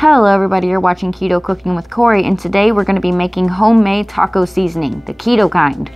Hello everybody, you're watching Keto Cooking with Kore and today we're going to be making homemade taco seasoning, the keto kind.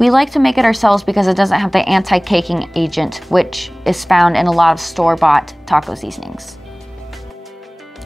We like to make it ourselves because it doesn't have the anti-caking agent, which is found in a lot of store-bought taco seasonings.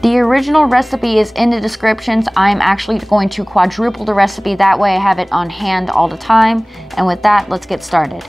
The original recipe is in the descriptions. I'm actually going to quadruple the recipe, that way I have it on hand all the time. And with that, let's get started.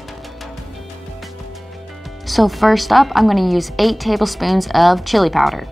So first up, I'm going to use 8 tablespoons of chili powder.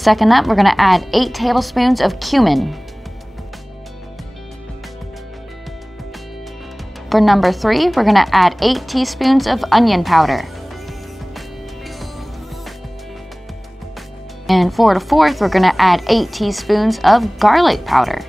Second up, we're gonna add eight tablespoons of cumin. For number three, we're gonna add eight teaspoons of onion powder. And for the fourth, we're gonna add eight teaspoons of garlic powder.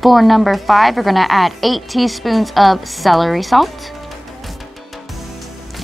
For number five, we're gonna add eight teaspoons of celery salt.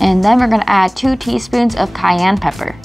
And then we're gonna add two teaspoons of cayenne pepper.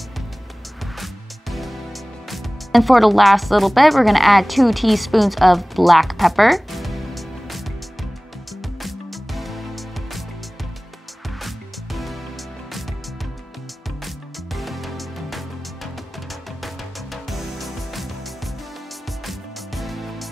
And for the last little bit, we're gonna add two teaspoons of black pepper.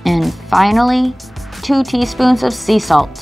And finally, two teaspoons of sea salt.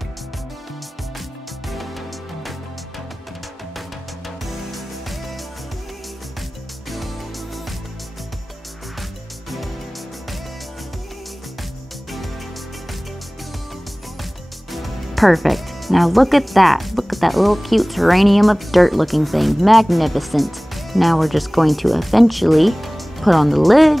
Perfect. Now look at that. Look at that little cute terrarium of dirt looking thing. Magnificent. Now we're just going to eventually put on the lid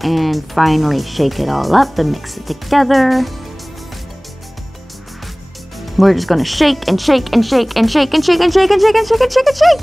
and finally shake it all up and mix it together. We're just gonna shake and shake and shake and shake and shake and shake and shake and shake and shake and shake.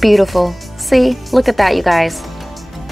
Beautiful. See, look at that, you guys.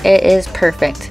It is perfect.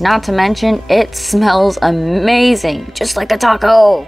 Not to mention, it smells amazing, just like a taco.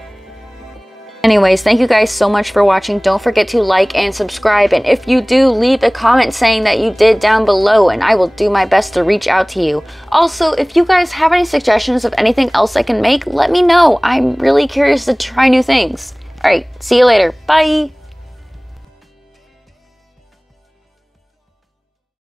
Anyways, thank you guys so much for watching. Don't forget to like and subscribe. And if you do, leave a comment saying that you did down below and I will do my best to reach out to you. Also, if you guys have any suggestions of anything else I can make, let me know. I'm really curious to try new things. All right, see you later. Bye.